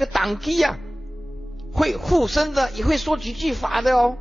个挡机啊，会护身的，也会说几句法的哦，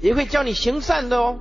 也会教你行善的哦，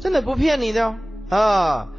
真的不骗你的哦啊！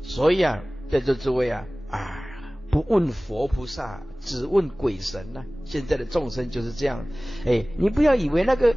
所以啊，在座诸位啊啊，不问佛菩萨，只问鬼神呐、现在的众生就是这样，哎，你不要以为那个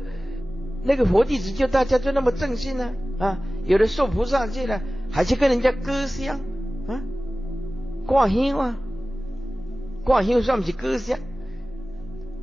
那个佛弟子就大家就那么正信呢啊，有的受菩萨戒了，还去跟人家割香啊，挂香啊。挂香算不是割香，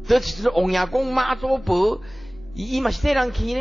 这就是王爷公妈祖婆，伊伊嘛是带人去呢。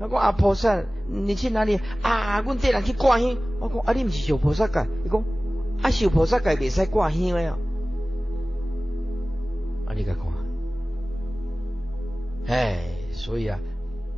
他讲阿菩萨，你去哪里啊？阮带人去挂香。我讲啊，你不是受菩萨戒？伊讲啊，受菩萨戒袂使挂香的呀。啊，你看看，哎，所以啊，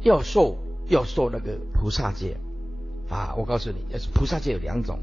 要受要受那个菩萨戒啊。我告诉你，要是菩萨戒有两种，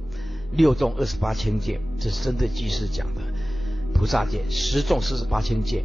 六众二十八千戒，这是针对居士讲的。菩萨戒十众四十八千戒，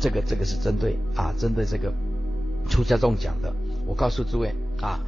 这个这个是针对啊，针对这个出家众讲的。我告诉诸位啊，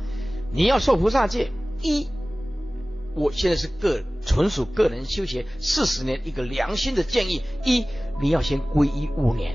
你要受菩萨戒，一，我现在是个纯属个人修学四十年一个良心的建议：一，你要先皈依五年；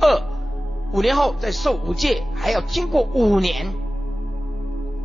二，五年后再受五戒，还要经过五年；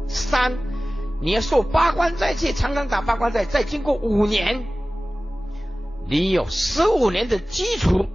三，你要受八关斋戒，常常打八关斋，再经过五年。你有十五年的基础，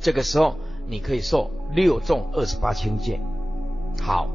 这个时候你可以受六重二十八轻戒。好，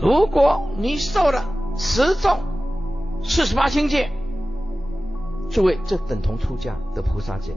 如果你受了十重四十八轻戒，诸位这等同出家的菩萨戒。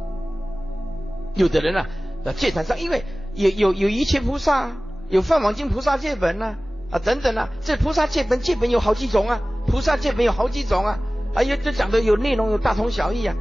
有的人啊，在戒坛上，因为有有有一切菩萨，有梵网经菩萨戒本呐啊，啊等等啊，这菩萨戒本戒本有好几种啊，菩萨戒本有好几种啊，哎呀，这讲的有内容有大同小异啊。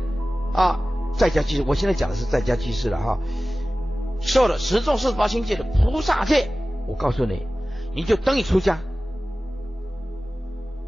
啊，在家居士，我现在讲的是在家居士了哈。受了十众四十八轻戒的菩萨戒，我告诉你，你就等于出家，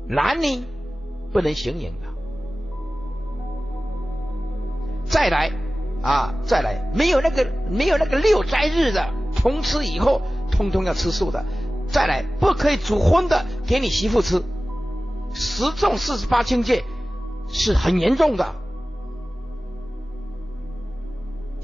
男女不能行影的。再来啊，再来，没有那个没有那个六斋日的，从此以后通通要吃素的。再来，不可以煮荤的给你媳妇吃。十众四十八轻戒是很严重的。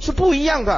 是不一样的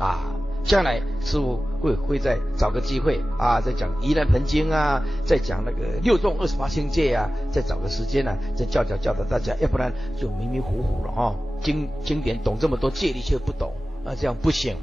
啊！将来师父会会再找个机会啊，再讲《盂兰盆经》啊，再讲那个六众二十八星界啊，再找个时间啊，再教教教导大家，要不然就迷迷糊糊了啊！经经典懂这么多，戒律却不懂，那这样不行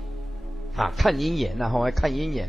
啊！看阴眼呐，还看阴眼。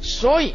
所以，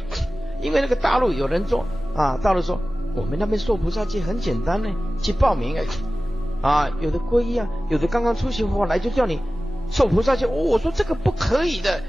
因为那个大陆有人做啊，大陆说我们那边受菩萨戒很简单呢，去报名哎啊，有的皈依啊，有的刚刚出席过来就叫你。受菩萨戒，我说这个不可以的，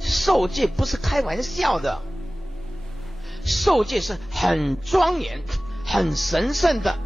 受戒不是开玩笑的，受戒是很庄严、很神圣的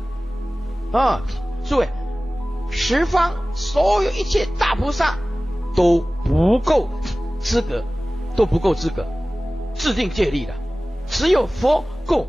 啊！诸位，十方所有一切大菩萨都不够资格，都不够资格制定戒律的，只有佛够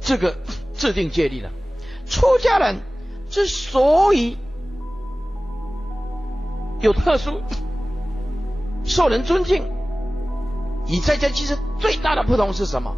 这个制定戒律的。出家人之所以。有特殊，受人尊敬。与在家居士最大的不同是什么？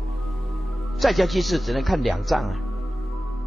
在家居士只能看两藏啊，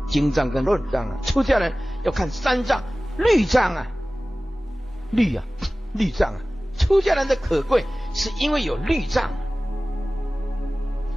经藏跟论藏啊。出家人要看三藏、律藏啊，律啊，律藏啊。出家人的可贵是因为有律藏，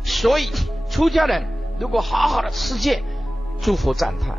所以出家人如果好好的持戒，诸佛赞叹；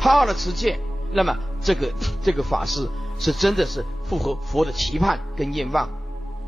好好的持戒，那么这个这个法师。是真的是符合佛的期盼跟愿望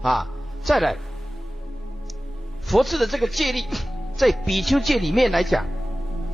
啊！再来，佛制的这个戒律，在比丘戒里面来讲，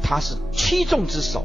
它是七众之首，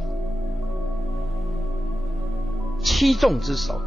七众之首。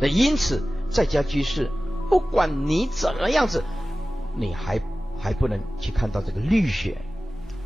那因此，在家居士，不管你怎么样子，你还还不能去看到这个律学。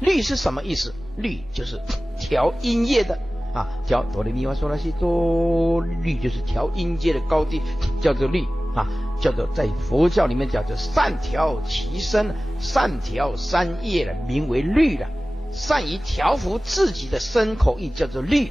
律是什么意思？律就是 调音乐的。啊，调哆来咪发嗦拉西哆，律就是调音阶的高低，叫做律啊，叫做在佛教里面叫做善调其身，善调三业的名为律了，善于调伏自己的身口意叫做律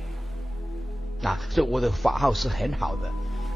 啊，所以我的法号是很好的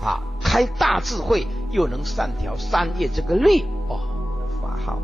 啊，开大智慧又能善调三业这个律哦，法号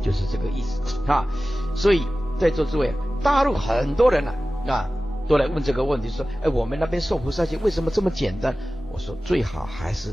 就是这个意思啊，所以在座诸位，大陆很多人呢啊。啊都来问这个问题，说：“哎，我们那边受菩萨戒为什么这么简单？”我说：“最好还是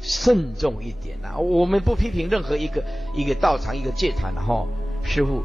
慎重一点呐。我们不批评任何一个一个道场一个戒坛的哈。师傅，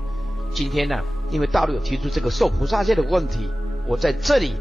今天呢，因为大陆有提出这个受菩萨戒的问题，我在这里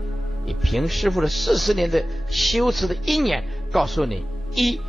也凭师傅的四十年的修持的因缘，告诉你：一，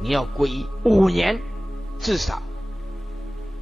你要皈依五年，至少，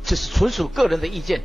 这是纯属个人的意见，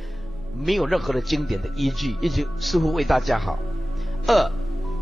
没有任何的经典的依据，依据师傅为大家好。”二，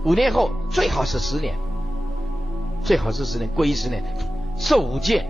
五年后最好是十年，最好是十年，皈依十年，受五戒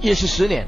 也是十年，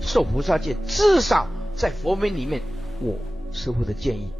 受菩萨戒至少在佛门里面，我师父的建议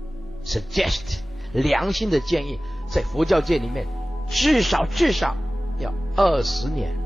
，suggest 良心的建议，在佛教界里面至少至少要二十年，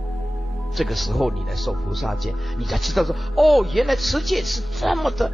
这个时候你来受菩萨戒，你才知道说，哦，原来持戒是这么的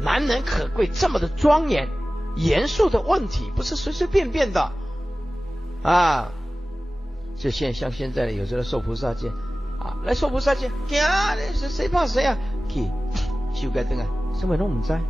难能可贵，这么的庄严。严肃的问题不是随随便便的啊！就现像现在有时候受菩萨戒啊，来受菩萨戒，啊，谁谁怕谁啊？去修改灯啊，什么都不在。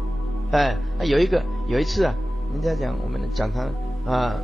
哎，有一个有一次啊，人家讲我们讲堂啊，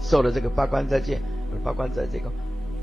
受了这个八关斋戒，八关斋这个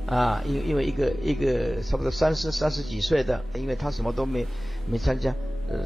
啊，因为因为一个一个差不多三十三十几岁的，因为他什么都没没参加，呃，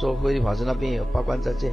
说慧律法师那边有八关斋戒。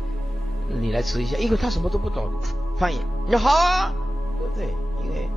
你来吃一下，因为他什么都不懂，翻译你好啊，对不对？因为，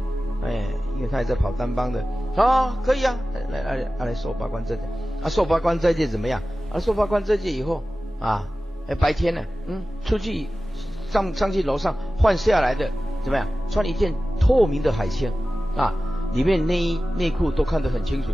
哎，因为他也在跑单帮的，啊，可以啊，来来来来受八关斋戒，啊，受八关斋戒怎么样？啊，受八关斋戒以后啊，哎，白天呢，嗯，出去上上去楼上换下来的怎么样？穿一件透明的海青啊，里面内衣内裤都看得很清楚，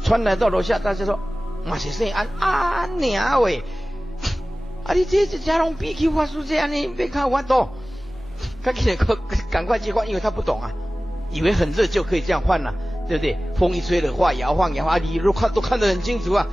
穿来到楼下，大家说，马先生安安娘喂。啊！你这这家拢比丘法师这样你，别看我多，赶紧快赶快去换，因为他不懂啊，以为很热就可以这样换了，对不对？风一吹的话，摇晃摇晃，你都看都看得很清楚啊，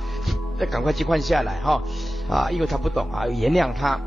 再赶快去换下来哈啊！因为他不懂啊，原谅他。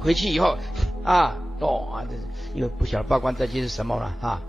回去以后啊，哦啊，这因为不晓得八关斋戒是什么了啊。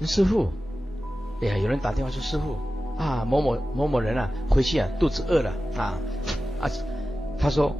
这师傅，哎呀，有人打电话说师傅啊，某某某某人啊，回去啊，肚子饿了啊。啊，他说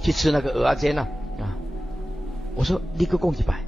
去吃那个鹅啊煎呐，啊，我说你个供一百，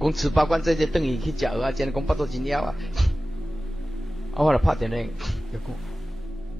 讲吃八关斋戒等于去吃鹅啊煎，讲八多斤了啊，啊，我来拍电话，就讲，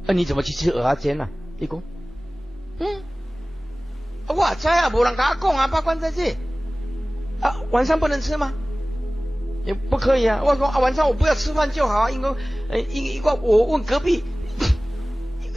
啊，你怎么去吃鹅啊煎呐？你讲，嗯，我知啊，无人跟我讲啊，八关斋戒，啊，晚上不能吃吗？也不可以啊，我说啊，晚上我不要吃饭就好啊，因为，呃，因因为我问隔壁。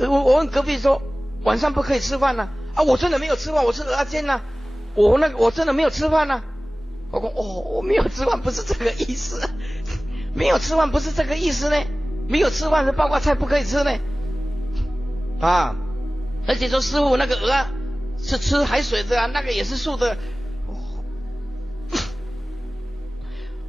我我问隔壁说，晚上不可以吃饭呢？啊，我真的没有吃饭，我吃蚵仔煎呢。我那个我真的没有吃饭呢。我说哦，我没有吃饭，不是这个意思。没有吃饭不是这个意思呢。没有吃饭是包括菜不可以吃呢。啊，而且说师傅那个蚵是吃海水的啊，那个也是素的。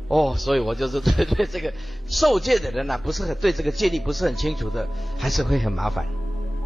哦，所以我就是对对这个受戒的人呢、啊，不是很对这个戒律不是很清楚的，还是会很麻烦，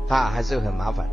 它，还是很麻烦。